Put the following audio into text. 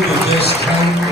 with us.